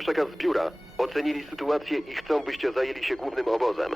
Przekaz z biura. Ocenili sytuację i chcą, byście zajęli się głównym obozem.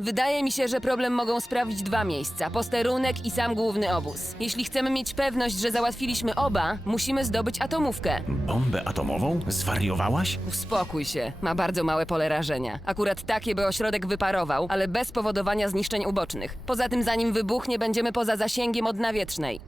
Wydaje mi się, że problem mogą sprawić dwa miejsca: posterunek i sam główny obóz. Jeśli chcemy mieć pewność, że załatwiliśmy oba, musimy zdobyć atomówkę. Bombę atomową? Zwariowałaś? Uspokój się, ma bardzo małe pole rażenia. Akurat takie, by ośrodek wyparował, ale bez powodowania zniszczeń ubocznych. Poza tym, zanim wybuchnie, będziemy poza zasięgiem od nawiecznej.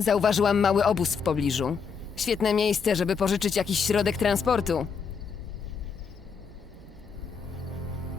Zauważyłam mały obóz w pobliżu. Świetne miejsce, żeby pożyczyć jakiś środek transportu.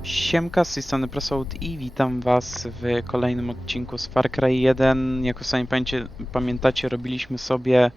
Siemka, z tej strony Prosout i witam was w kolejnym odcinku z Far Cry 1. Jak sami pamiętacie, pamiętacie, robiliśmy sobie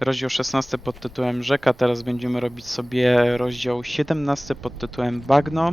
rozdział 16 pod tytułem Rzeka, teraz będziemy robić sobie rozdział 17 pod tytułem Bagno.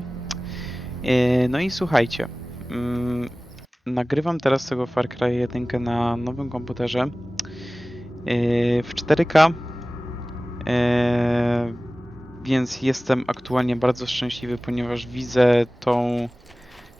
Yy, No i słuchajcie, mm, nagrywam teraz tego Far Cry 1 na nowym komputerze yy, w 4K. Yy, więc jestem aktualnie bardzo szczęśliwy, ponieważ widzę tą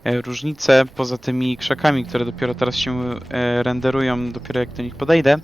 e, różnicę poza tymi krzakami, które dopiero teraz się e, renderują, dopiero jak do nich podejdę.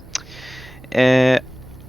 E,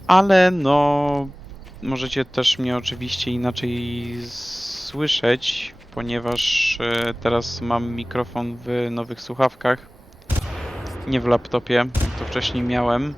Ale no, możecie też mnie oczywiście inaczej słyszeć, ponieważ e, teraz mam mikrofon w nowych słuchawkach, nie w laptopie, jak to wcześniej miałem.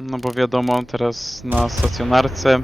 No bo wiadomo, teraz na stacjonarce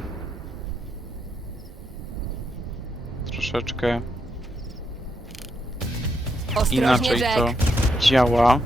troszeczkę Ostrożnie, inaczej Jack! to działa.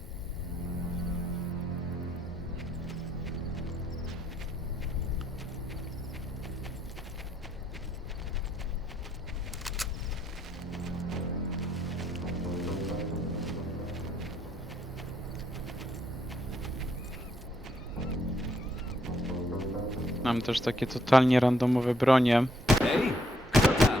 Też takie totalnie randomowe bronie. Hej, kto tam?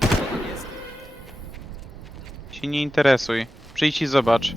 Co tam jest? Się nie interesuj. Przyjdź i zobacz.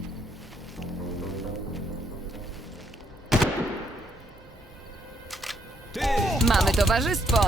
Ty! Mamy towarzystwo!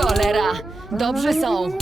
Cholera! Dobrze są!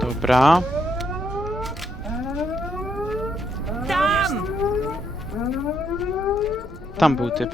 Dobra. Tam był typ.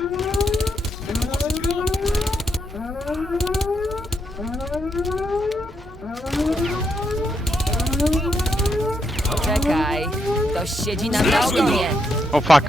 Czekaj, ktoś siedzi na balkonie. O fuck.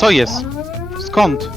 Co jest? Skąd?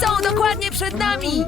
Są dokładnie przed nami!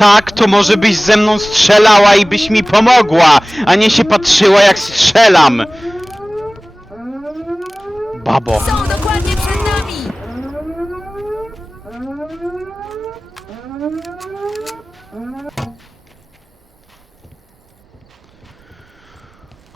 Tak, to może byś ze mną strzelała i byś mi pomogła, a nie się patrzyła jak strzelam. Babo. Są dokładnie przed nami!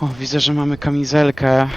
O, widzę, że mamy kamizelkę.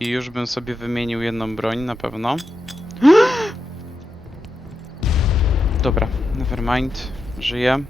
I już bym sobie wymienił jedną broń na pewno. Dobra, nevermind, żyję.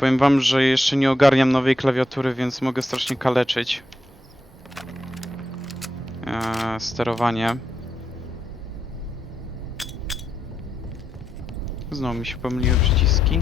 Powiem wam, że jeszcze nie ogarniam nowej klawiatury, więc mogę strasznie kaleczyć. Eee, sterowanie. Znowu mi się pomyliły przyciski.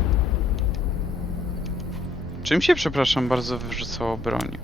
Czym się, przepraszam bardzo, wyrzucało broń?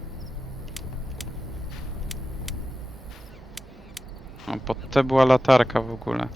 O, pod te była latarka w ogóle.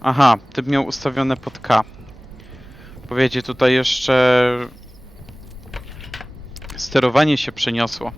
Aha, typ miał ustawione pod K. Powiecie, tutaj jeszcze... Sterowanie się przeniosło.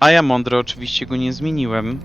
A ja mądre oczywiście go nie zmieniłem.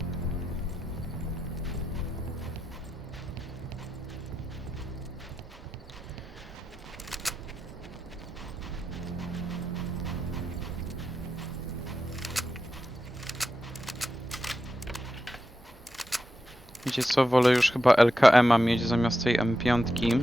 Wiecie co, wolę już chyba LKM-a mieć zamiast tej M5.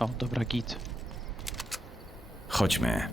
O, dobra, git. Chodźmy.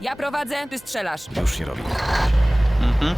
Ja prowadzę, ty strzelasz. Już się robi. Mhm.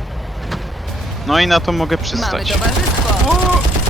No i na to mogę Mamy przystać. towarzystwo.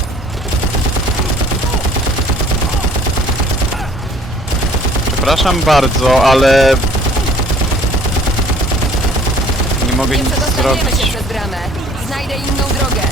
Przepraszam bardzo, ale... Nie mogę Nie nic przedostaniemy się zrobić. przez bramę. Znajdę inną drogę.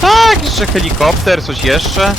Tak, jeszcze helikopter, coś jeszcze.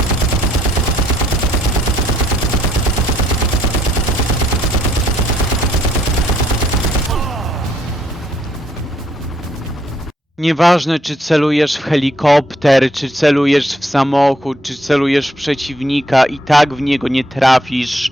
Nieważne, czy celujesz w helikopter, czy celujesz w samochód, czy celujesz w przeciwnika, i tak w niego nie trafisz.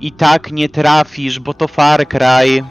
I tak nie trafisz, bo to Far Cry.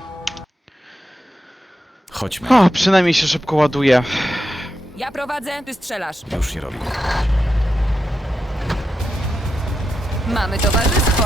Chodźmy. O, przynajmniej się szybko ładuje. Ja prowadzę, ty strzelasz. Już się robi. Mamy towarzystwo.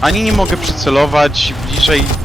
Ani nie mogę przycelować bliżej.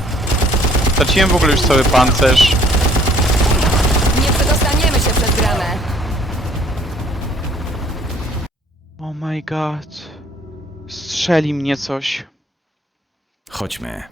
Straciłem w ogóle już cały pancerz. Nie przedostaniemy się przez bramę. Oh my god. Strzeli mnie coś. Chodźmy.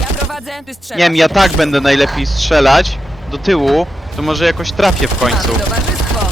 Ja prowadzę, ty strzelasz. Nie wiem, ja tak będę najlepiej strzelać do tyłu, to może jakoś trafię w końcu. Towarzystwo.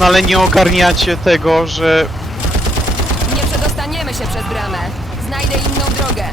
No ale nie ogarniacie tego, że Nie przedostaniemy się przez bramę. Znajdę inną drogę.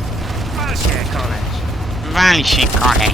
wal się koleś.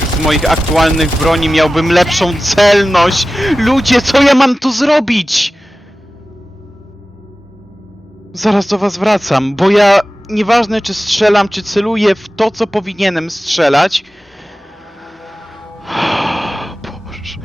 Już Z moich aktualnych broni miałbym lepszą celność. Ludzie, co ja mam tu zrobić? Zaraz do was wracam, bo ja nieważne czy strzelam, czy celuję w to, co powinienem strzelać. Boże.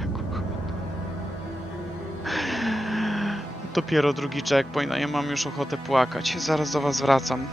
Dopiero drugi checkpoint, a ja mam już ochotę płakać. Zaraz do was wracam.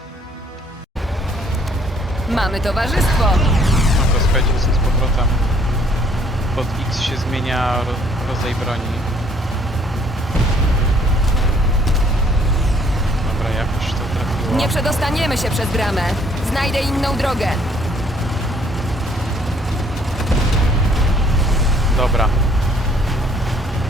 Mamy towarzystwo. No to słuchajcie, jestem z powrotem. Pod X się zmienia ro rodzaj broni. Jakoś to trafiło. Nie przedostaniemy się przez bramę. Znajdę inną drogę. Dobra.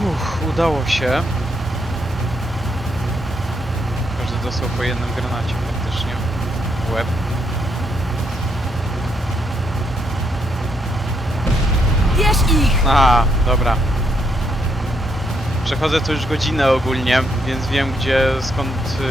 Uff, udało się. Każdy dostał po jednym granacie faktycznie w łeb. Bierz ich! A, dobra. Przechodzę to już godzinę ogólnie, więc wiem gdzie, skąd yy,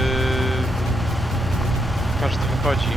każdy wychodzi.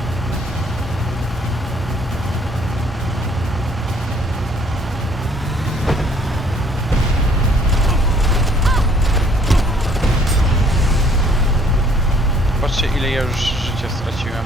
Patrzcie ile ja już życia straciłem.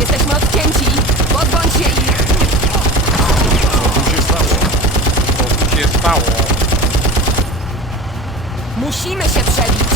Jesteśmy odcięci. Pozbądź się ich. Co tu się stało? Co tu się stało? Musimy się przebić.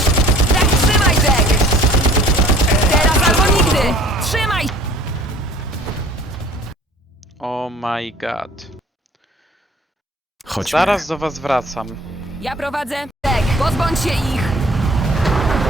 Tak, trzymaj, Jack! Teraz albo nigdy! Trzymaj! Oh my god. Chodźmy. Zaraz do was wracam. Ja prowadzę. Jack, pozbądź się ich.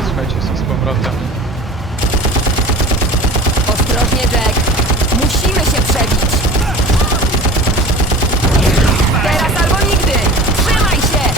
Słuchajcie, jestem z powrotem. Ostrożnie, Jack. Musimy się przebić. Teraz albo nigdy! Trzymaj się!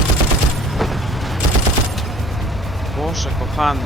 Boże, kochany.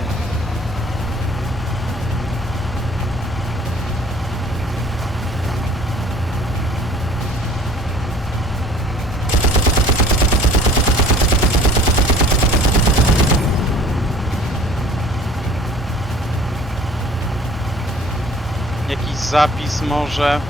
Jakiś zapis może.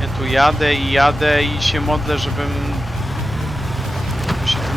Ja tu jadę i jadę i się modlę, żebym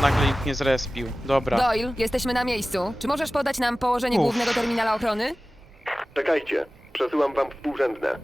nagle nikt nie zrespił. Dobra. Doyle, jesteśmy na miejscu. Czy możesz podać nam położenie Uff. głównego terminala ochrony? Czekajcie, przesyłam wam współrzędne.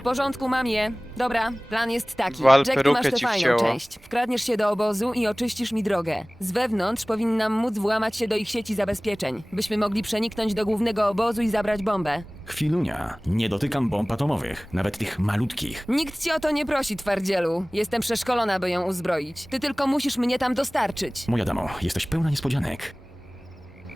W porządku, mam je. Dobra, plan jest taki. Wal, Jack, ty perukę masz tę ci fajną wcięło. część. Wkradniesz się do obozu i oczyścisz mi drogę. Z wewnątrz powinnam móc włamać się do ich sieci zabezpieczeń, byśmy mogli przeniknąć do głównego obozu i zabrać bombę. Chwilunia. Nie dotykam bomb atomowych, nawet tych malutkich. Nikt cię o to nie prosi, twardzielu. Jestem przeszkolona, by ją uzbroić. Ty tylko musisz mnie tam dostarczyć. Moja damo, jesteś pełna niespodzianek.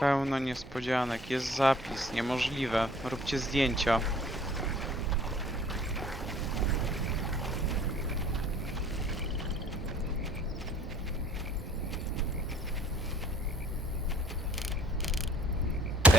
Pełno niespodzianek. Jest zapis. Niemożliwe. Róbcie zdjęcia.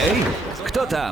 Ej, kto tam?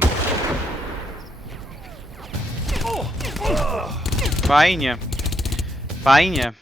Fajnie. Fajnie.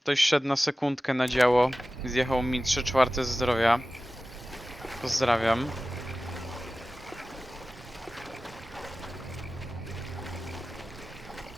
Ktoś szedł na sekundkę na działo. Zjechał mi 3 czwarte zdrowia. Pozdrawiam.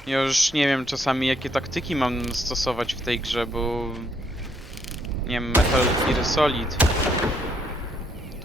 Już nie wiem czasami jakie taktyki mam stosować w tej grze, bo... Nie wiem, Metal Gear Solid.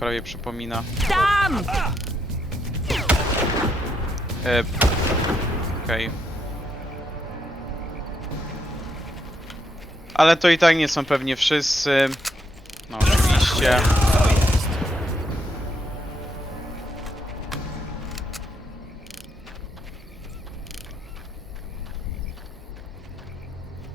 Prawie przypomina. Tam! E... Okej. Ale to i tak nie są pewnie wszyscy. No oczywiście.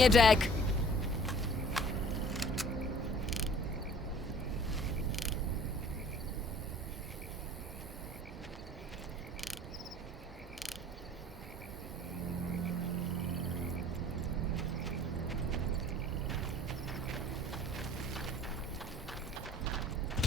Ostrożnie, Jack!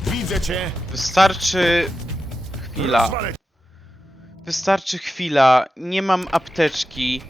Widzę cię! Wystarczy chwila. Wystarczy chwila. Nie mam apteczki.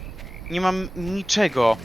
Nie mam niczego.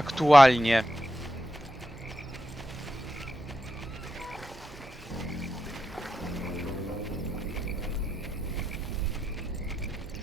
Aktualnie.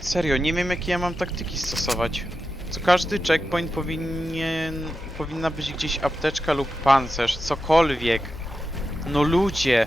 Serio, nie wiem jakie ja mam taktyki stosować. Co każdy checkpoint powinien... Powinna być gdzieś apteczka lub pancerz, cokolwiek. No ludzie!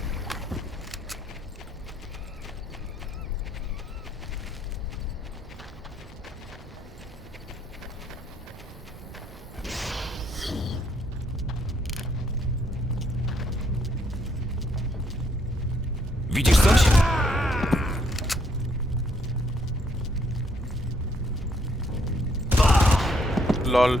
Lol.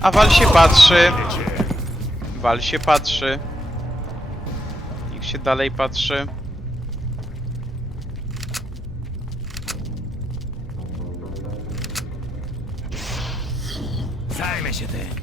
A Wal się patrzy. Wal się patrzy. Niech się dalej patrzy. Zajmę się tym.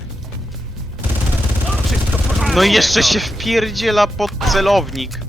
No i jeszcze się wpierdziela pod celownik.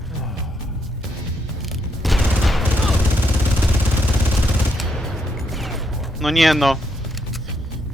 No nie no.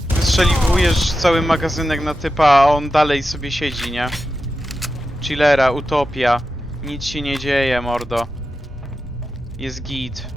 Wystrzeliwujesz cały magazynek na typa, a on dalej sobie siedzi, nie? Chillera, utopia. Nic się nie dzieje, mordo. Jest git.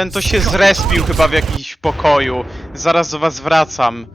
Ten to się zrespił chyba w jakimś pokoju. Zaraz do was wracam.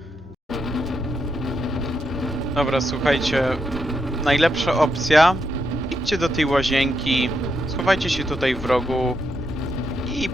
Dobra, słuchajcie. Najlepsza opcja. Idźcie do tej łazienki. Schowajcie się tutaj w rogu. I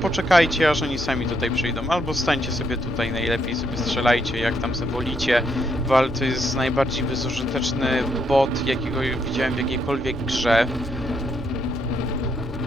poczekajcie, aż oni sami tutaj przyjdą. Albo stańcie sobie tutaj najlepiej, sobie strzelajcie, jak tam sobie wolicie. Wal to jest najbardziej bezużyteczny bot, jakiego widziałem w jakiejkolwiek grze.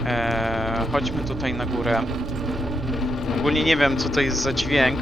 Eee, chodźmy tutaj na górę. Ogólnie nie wiem, co to jest za dźwięk.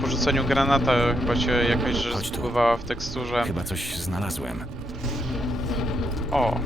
Po rzuceniu granata chyba się jakaś rzecz Chodź tu. zbudowała w teksturze. Chyba coś znalazłem. O,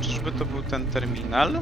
czyżby to był ten terminal?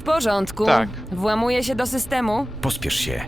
W porządku. Tak. Włamuję się do systemu. Pospiesz się.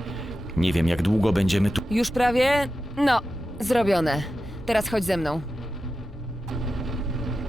Nie wiem, jak długo będziemy tu. Już prawie. No, zrobione. Teraz chodź ze mną.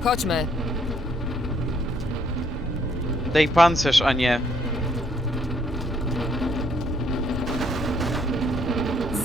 Chodźmy. Daj pancerz, a nie.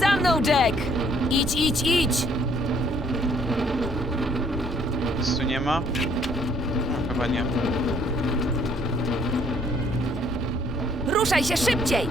Za mną, Jack! Idź, idź, idź! Nic tu nie ma? No, chyba nie. Ruszaj się szybciej!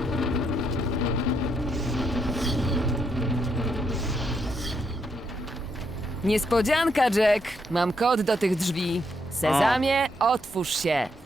Niespodzianka, Jack! Mam kod do tych drzwi. Sezamie, otwórz się.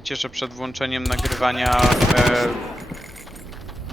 Wiecie, że przed włączeniem nagrywania e,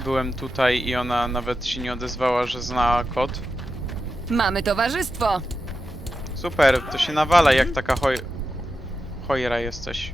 byłem tutaj i ona nawet się nie odezwała, że zna kod. Mamy towarzystwo. Super, to się nawala jak taka hoj... Hojra jesteś.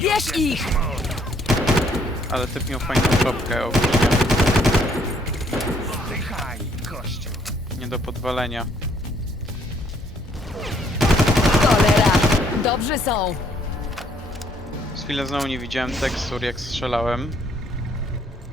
Bierz ich! Ale typ miał fajną czopkę ogólnie. Nie do podwalenia. Dobrzy są. Z chwilę znowu nie widziałem tekstur jak strzelałem.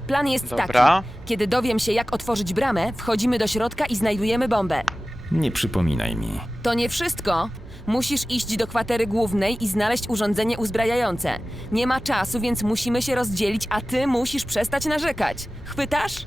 Plan jest Dobra. taki. Kiedy dowiem się, jak otworzyć bramę, wchodzimy do środka i znajdujemy bombę. Nie przypominaj mi. To nie wszystko. Musisz iść do kwatery głównej i znaleźć urządzenie uzbrajające. Nie ma czasu, więc musimy się rozdzielić, a ty musisz przestać narzekać. Chwytasz?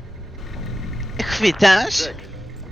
Chwytasz? Jack,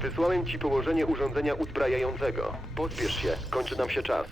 wysłałem ci położenie urządzenia uzbrajającego. Pospiesz się, kończy nam się czas.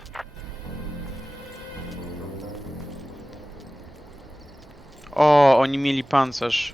O, oni mieli pancerz.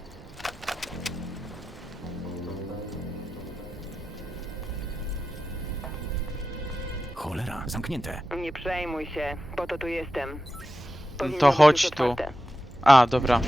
Cholera, zamknięte. Nie przejmuj się, po to tu jestem. Powinno to być chodź już tu. otwarte. A, dobra.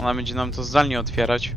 Ona będzie nam to zdalnie otwierać.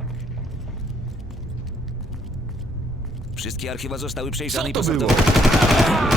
Wszystkie archiwa zostały przejrzane i Co to było? posortowane.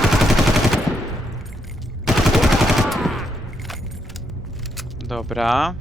Dobra.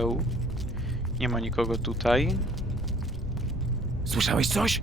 Hello. Nie ma nikogo tutaj. Słyszałeś coś?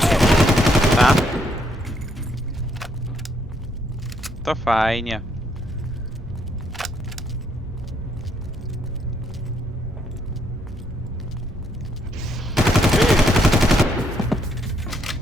Cię! Da. To fajnie.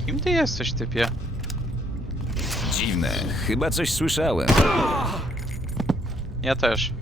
Kim ty jesteś, typie? Dziwne, chyba coś słyszałem. Ja też.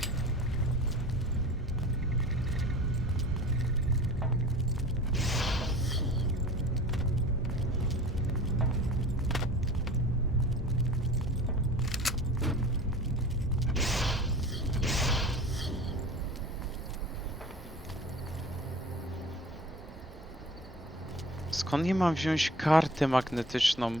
Skąd nie mam wziąć kartę magnetyczną?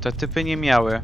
Te typy nie miały.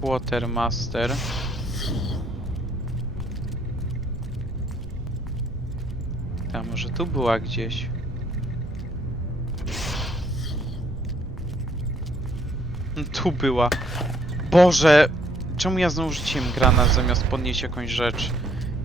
Watermaster. A może tu była gdzieś? Tu była. Boże! Czemu ja znowu rzuciłem granat zamiast podnieść jakąś rzecz?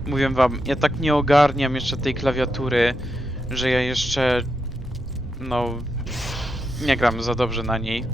Mówię wam, ja tak nie ogarniam jeszcze tej klawiatury, że ja jeszcze... No... Nie gram za dobrze na niej.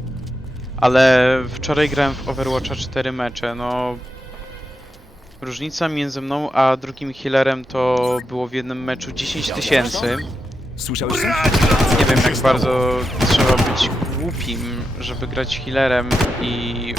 Ale wczoraj grałem w Overwatcha 4 mecze, no... Różnica między mną a drugim healerem to było w jednym meczu 10 tysięcy. Słyszałeś? Nie wiem jak bardzo trzeba być głupim, żeby grać healerem i...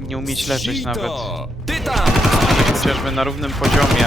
Nie umieć leczyć nawet. Ty tam! Chociażby na równym poziomie.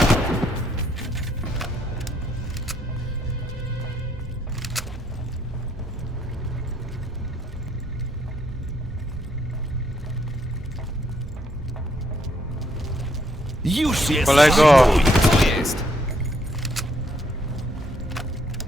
Już jest! Kolego! Co jest?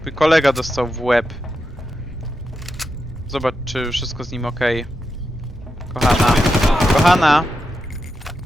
Twój kolega dostał w łeb. Zobacz, czy wszystko z nim ok. Kochana. Kochana!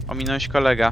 Ominąłeś kolega.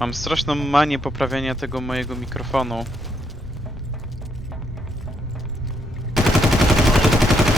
Mam straszną manię poprawiania tego mojego mikrofonu.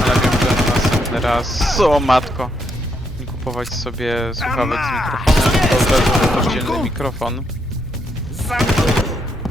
Ale wiem, że na następny raz... O matko! Nie kupować sobie słuchawek z mikrofonem, tylko od razu mikrofon.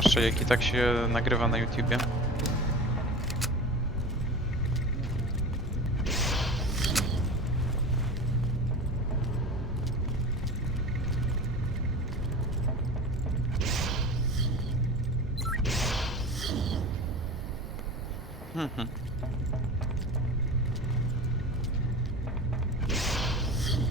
Zwłaszcza jak i tak się nagrywa na YouTubie.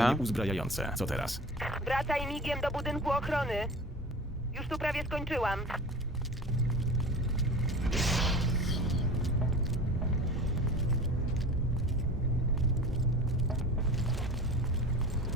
Urządzenie uzbrajające. Co teraz? Wracaj migiem do budynku ochrony. Już tu prawie skończyłam.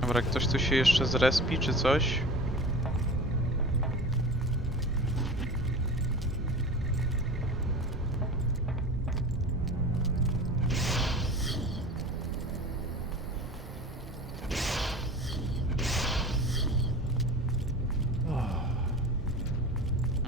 Dobra, ktoś tu się jeszcze zrespi czy coś?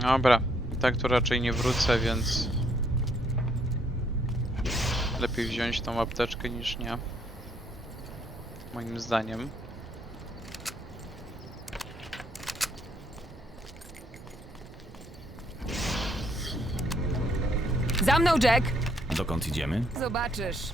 Dobra, i tak tu raczej nie wrócę, więc lepiej wziąć tą apteczkę niż nie. Moim zdaniem. Za mną, Jack! Dokąd idziemy? Zobaczysz.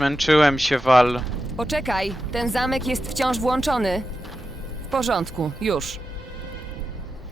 Zmęczyłem się, Wal. Poczekaj, ten zamek jest wciąż włączony. W porządku, już.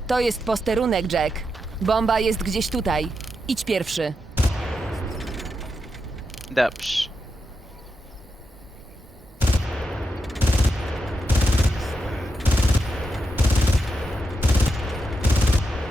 To jest posterunek, Jack. Bomba jest gdzieś tutaj. Idź pierwszy. Dobrze.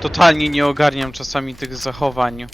Totalnie nie ogarniam czasami tych zachowań.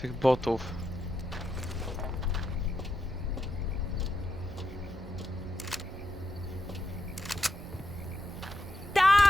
Tych botów.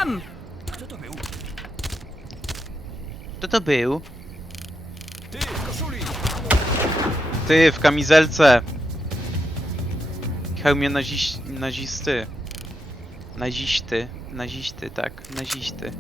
Tam! Kto to był? Kto to był? Ty, w koszuli! Ty, w kamizelce! Hełmie naziś... nazisty. Naziśty. Naziśty, tak. Naziśty.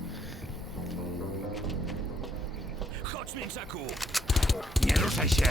Chodź, mięczaku! Nie ruszaj się!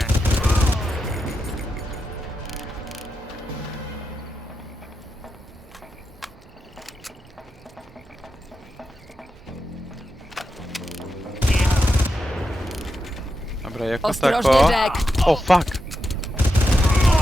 Dobra, jako Ostrożnie, tako... Jack! O, fuck!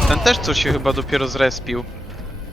Ten też co się chyba dopiero zrespił.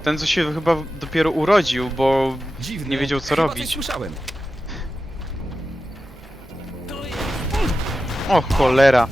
Ten co się chyba dopiero urodził, bo Dziwne. nie wiedział co Chyba robić. Słyszałem. O cholera.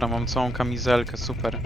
Dobra, mam całą kamizelkę, super.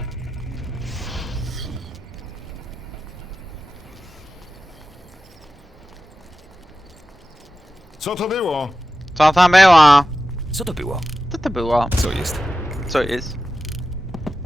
Co to było? Co tam było? Co to było? Co to było? Co jest? Co jest?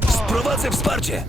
Sprowadzę wsparcie!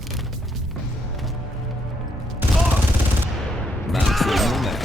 Mam twój numer.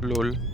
Lul.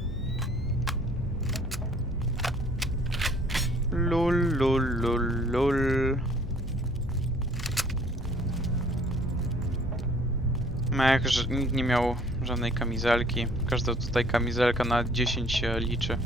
Lul, lul, lul, lul. Mech, że nikt nie miał żadnej kamizelki. Każda tutaj kamizelka na 10 się liczy.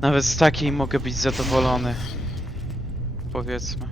Nawet z takiej mogę być zadowolony. Powiedzmy.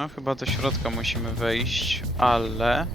No chyba do środka musimy wejść, ale...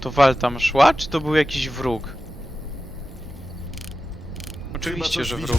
To Wal tam szła, czy to był jakiś wróg? Oczywiście, że wróg.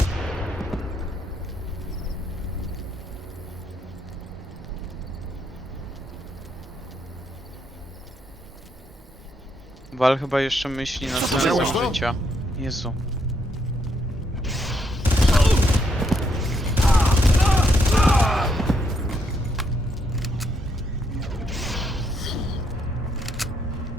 Wal chyba jeszcze myśli na sensem życia. Jezu.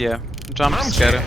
Typie. Jumpscare.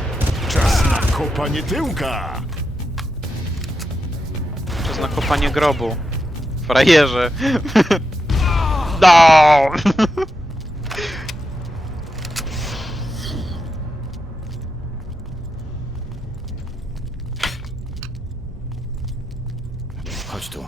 Czas na kopanie tyłka! Czas na kopanie grobu. Frajerze. No! Chodź tu.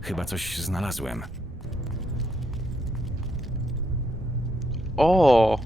Chyba coś znalazłem. O!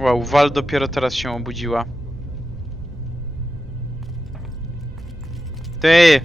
Wow, Wal dopiero teraz się obudziła. Ty!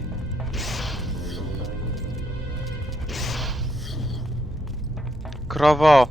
Krowo!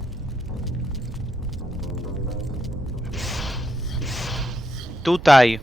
Tutaj!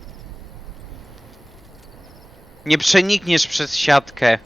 Nie przenikniesz przez siatkę.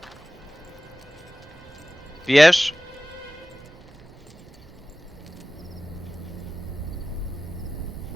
Wiesz?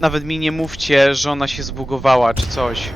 Nawet mi nie mówcie, że ona się zbugowała czy coś.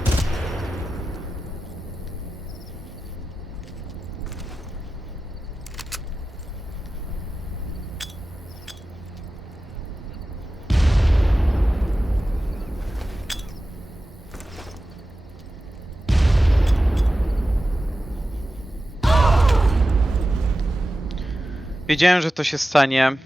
Wiedziałem, że to się stanie.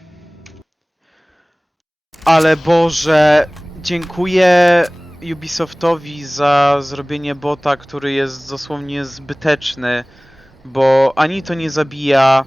Ale Boże, dziękuję Ubisoftowi za zrobienie bota, który jest dosłownie zbyteczny, bo ani to nie zabija,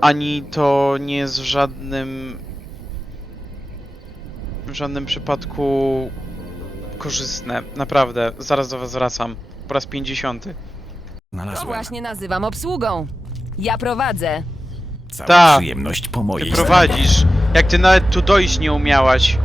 ani to nie jest w żadnym w żadnym przypadku korzystne. Naprawdę, zaraz do was wracam. Po raz 50. To Znalazłem. właśnie nazywam obsługą. Ja prowadzę. Cała Ta. przyjemność po Ty mojej prowadzisz, jak ty nawet tu dojść nie umiałaś.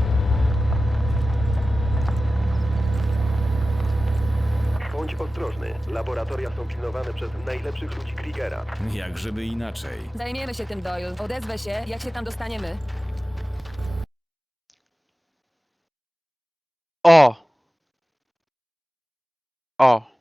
Bądź ostrożny. Laboratoria są pilnowane przez najlepszych ludzi Kriegera. Jak żeby inaczej. Zajmiemy się tym, Doyle. Odezwę się, jak się tam dostaniemy. O! O!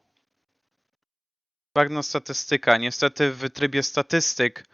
Bagno statystyka. Niestety w trybie statystyk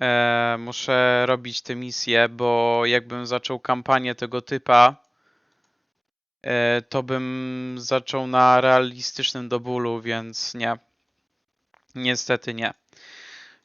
e, muszę robić te misje, bo jakbym zaczął kampanię tego typa, to bym zaczął na realistycznym do bólu, więc nie. Niestety nie.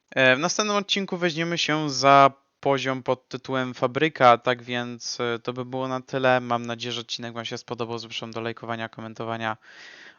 E, w następnym odcinku weźmiemy się za poziom pod tytułem Fabryka, tak więc e, to by było na tyle. Mam nadzieję, że odcinek Wam się spodobał. Zapraszam do lajkowania, komentowania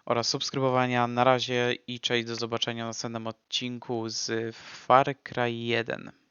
oraz subskrybowania. Na razie i cześć, do zobaczenia w następnym odcinku z Far Cry 1.